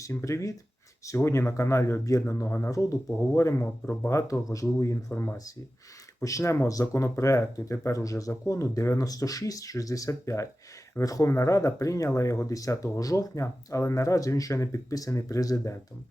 всім привіт! Сьогодні на каналі Об'єднаного народу поговоримо про багато важливої інформації. Почнемо з законопроекту, тепер уже закону 9665. Верховна Рада прийняла його 10 жовтня, але наразі він ще не підписаний президентом.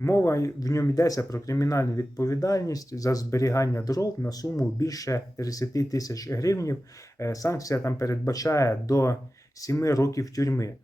Мова в ньому йдеться про кримінальну відповідальність за зберігання дров на суму більше 30 тисяч гривнів. Е, Санкція там передбачає до 7 років тюрми.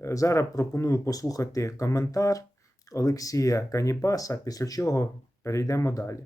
Е, Зараз пропоную послухати коментар Олексія Канібаса, після чого перейдемо далі.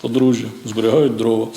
Подружжя зберігають дрова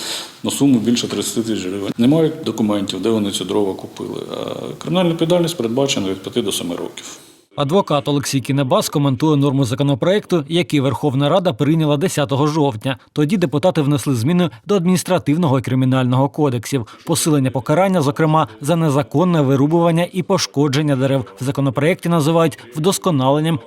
на суму більше 30 тисяч гривень. Не мають документів, де вони ці дрова купили. А кримінальна відповідальність передбачена від 5 до 7 років. Адвокат Олексій Кінебас коментує норму законопроекту, який Верховна Рада прийняла 10 жовтня. Тоді депутати внесли зміни до адміністративного і кримінального кодексів, посилення покарання, зокрема за незаконне вирубування і пошкодження дерев. В законопроекті називають вдосконаленням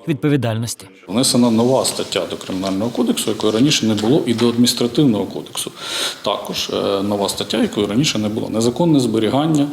відповідальності. Внесена нова стаття до кримінального кодексу, якої раніше не було, і до адміністративного кодексу. Також е, нова стаття, якої раніше не було. Незаконне зберігання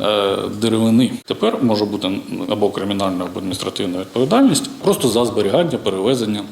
е, деревини. Тепер може бути або кримінальна, або адміністративна відповідальність просто за зберігання, перевезення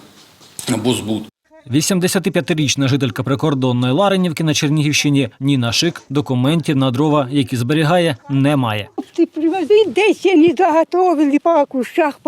або збут. 85-річна жителька прикордонної Ларинівки на Чернігівщині Ніна Шик документів на дрова, які зберігає, не має. Ти привези, десь вони заготовили по кущах.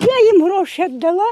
Я їм гроші віддала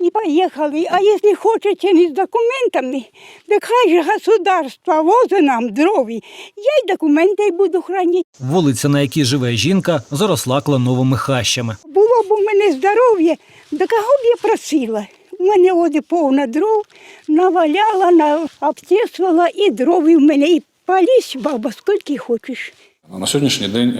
і поїхали. А якщо хочете не з документами, так хай же государство возить нам дрові. Я й документи буду хранити. Вулиця, на якій живе жінка, заросла кленовими хащами. Було б у мене здоров'я, до кого б я просила? У мене оде повна дров, наваляла, на- обтесувала і дрови в мене. І палісь, баба, скільки хочеш. На сьогоднішній день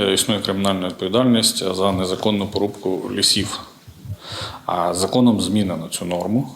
е, існує кримінальна відповідальність за незаконну порубку лісів. А законом змінено цю норму.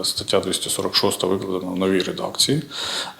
Е, Стаття 246 викладена в новій редакції.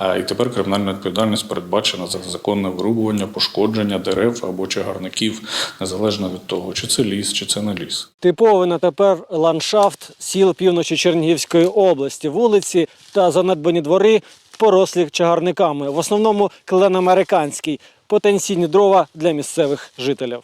Е, І тепер кримінальна відповідальність передбачена за незаконне вирубування, пошкодження дерев або чагарників, незалежно від того, чи це ліс, чи це не ліс. Типовий на тепер ландшафт сіл півночі Чернігівської області, вулиці та занедбані двори порослі чагарниками, в основному кленамериканський, потенційні дрова для місцевих жителів.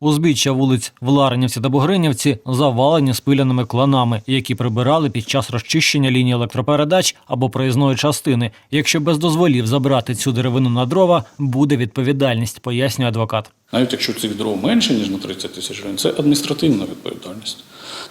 Узбіччя вулиць в Ларинівці та Бугринівці завалені спиляними кланами, які прибирали під час розчищення лінії електропередач або проїзної частини. Якщо без дозволів забрати цю деревину на дрова, буде відповідальність, пояснює адвокат. Навіть якщо цих дров менше, ніж на 30 тисяч гривень, це адміністративна відповідальність.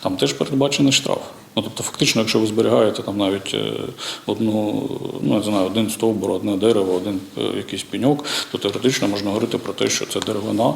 Там теж передбачений штраф. Ну, тобто, фактично, якщо ви зберігаєте там навіть е, одну, ну не знаю, один стовбур, одне дерево, один е, якийсь пеньок, то теоретично можна говорити про те, що це деревина,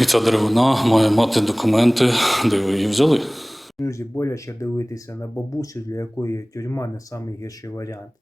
і ця деревина має мати документи, де ви її взяли. Друзі, боляче дивитися на бабусю, для якої тюрма не найгірший варіант.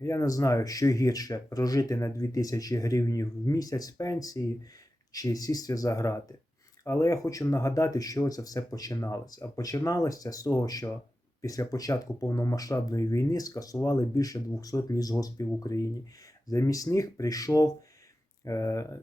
Я не знаю, що гірше прожити на 2000 гривень в місяць пенсії чи сісти за грати. Але я хочу нагадати, що це все починалося. А починалося з того, що після початку повномасштабної війни скасували більше 200 лісгоспів в Україні. Замість них прийшов е,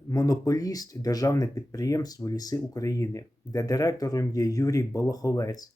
монополіст державне підприємство Ліси України, де директором є Юрій Болоховець.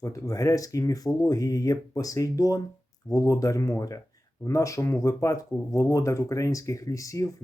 От в грецькій міфології є Посейдон, володар моря. В нашому випадку володар українських лісів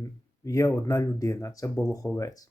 є одна людина це Болоховець.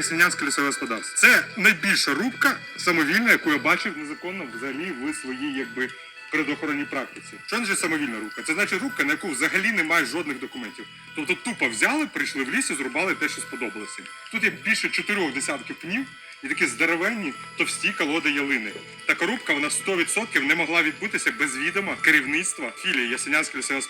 Селянське лісове господарство. Це найбільша рубка самовільна, яку я бачив незаконно взагалі в своїй якби природоохоронній практиці. Що значить самовільна рубка? Це значить рубка, на яку взагалі немає жодних документів. Тобто тупо взяли, прийшли в ліс і зрубали те, що сподобалося. Тут є більше чотирьох десятків пнів і такі здоровенні, товсті колоди ялини. Така рубка вона 100% не могла відбутися без відома керівництва філії Ясенянське лісове.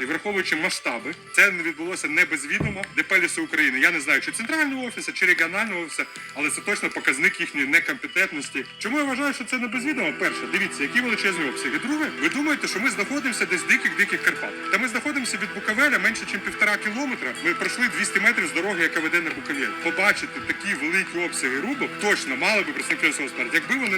І враховуючи масштаби, це не відбулося не без відома ДП «Ліси України. Я не знаю, чи центрального офісу, чи регіонального офісу, але це точно показник їхньої некомпетентності. Чому я вважаю, що це не безвідомо? Перше, дивіться, які величезні обсяги. Друге, ви думаєте, що ми знаходимося десь диких диких Карпат. Та ми знаходимося від Буковеля менше, ніж півтора кілометра. Ми пройшли 200 метрів з дороги, яка веде на Буковель. Побачити такі великі обсяги рубок точно мали би представники лісового господарства, якби вони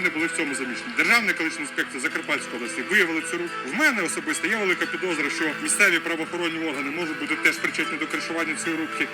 не були в цьому замішані. Державна екологічна інспекція Закарпатської області виявила цю рубку. В мене особисто є велика підозра, що місцеві правоохоронні органи можуть бути теж причетні до кришування цієї рубки.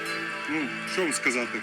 Ну що вам сказати?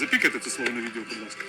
Запікайте це слово на відео, будь ласка.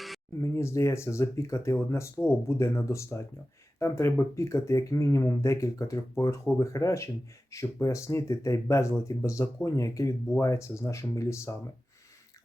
Мені здається, запікати одне слово буде недостатньо. Там треба пікати як мінімум декілька трьохповерхових речень, щоб пояснити те безлад і беззаконня, яке відбувається з нашими лісами.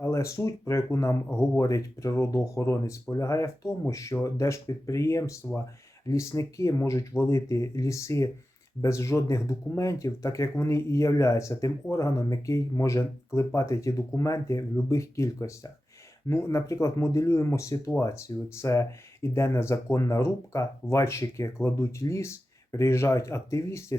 Але суть, про яку нам говорить природоохоронець, полягає в тому, що держпідприємства, лісники можуть валити ліси без жодних документів, так як вони і являються тим органом, який може клепати ті документи в будь-яких кількостях. Ну, наприклад, моделюємо ситуацію: це іде незаконна рубка, вальщики кладуть ліс, приїжджають активісти,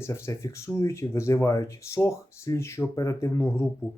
це все фіксують, визивають СОХ, слідчо оперативну групу.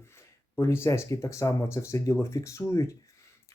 Поліцейські так само це все діло фіксують.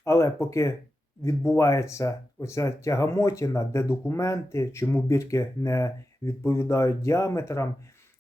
Але поки відбувається оця тягамотіна, де документи, чому бірки не відповідають діаметрам,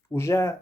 уже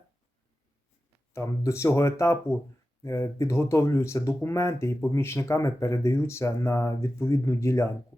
там до цього етапу е, підготовлюються документи і помічниками передаються на відповідну ділянку.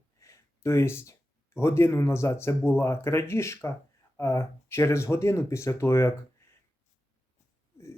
Тобто годину назад це була крадіжка, а через годину після того, як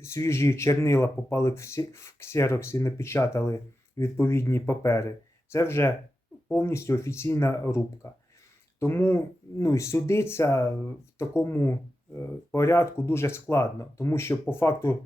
свіжі чернила попали в ксерокс і напечатали відповідні папери, це вже повністю офіційна рубка. Тому ну, і судиться в такому е, порядку дуже складно, тому що по факту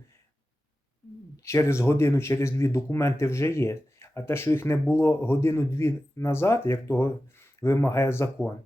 через годину, через дві документи вже є. А те, що їх не було годину-дві назад, як того вимагає закон,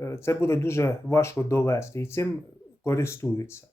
е, це буде дуже важко довести і цим користуються.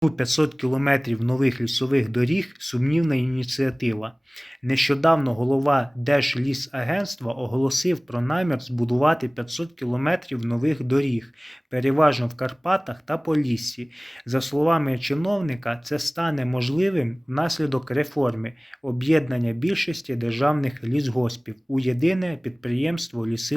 500 кілометрів нових лісових доріг сумнівна ініціатива. Нещодавно голова Держлісагентства оголосив про намір збудувати 500 кілометрів нових доріг, переважно в Карпатах та Поліссі. За словами чиновника, це стане можливим внаслідок реформи об'єднання більшості державних лісгоспів у єдине підприємство Ліси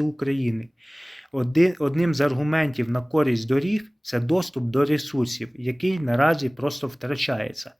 України. Одним з аргументів на користь доріг це доступ до ресурсів, який наразі просто втрачається.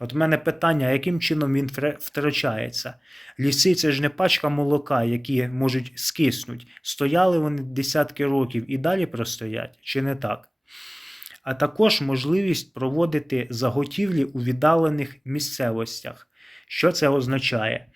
От в мене питання, яким чином він втрачається? Ліси це ж не пачка молока, які можуть скиснуть. Стояли вони десятки років і далі простоять, чи не так? А також можливість проводити заготівлі у віддалених місцевостях. Що це означає?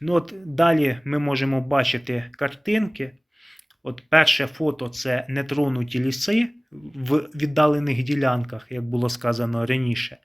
Ну от далі ми можемо бачити картинки. От перше фото це нетронуті ліси в віддалених ділянках, як було сказано раніше.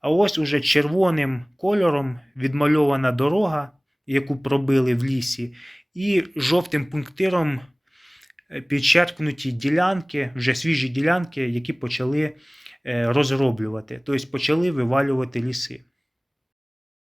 А ось уже червоним кольором відмальована дорога, яку пробили в лісі, і жовтим пунктиром е, підчеркнуті ділянки, вже свіжі ділянки, які почали е, розроблювати, тобто почали вивалювати ліси.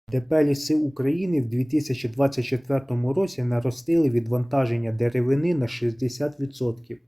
ДП «Ліси України в 2024 році наростили відвантаження деревини на 60%.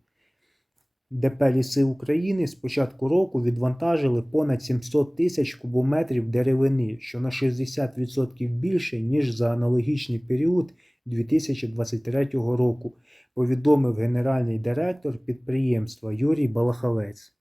ДП «Ліси України з початку року відвантажили понад 700 тисяч кубометрів деревини, що на 60% більше, ніж за аналогічний період 2023 року, повідомив генеральний директор підприємства Юрій Балахавець.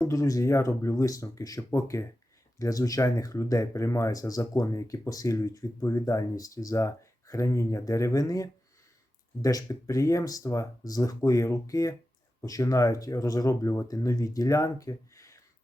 Ну, Друзі, я роблю висновки, що поки для звичайних людей приймаються закони, які посилюють відповідальність за храніння деревини, держпідприємства з легкої руки починають розроблювати нові ділянки,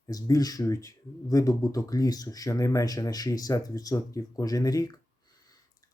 збільшують видобуток лісу щонайменше на 60% кожен рік.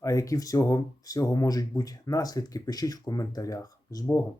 А які в цього всього можуть бути наслідки, пишіть в коментарях. З Богом!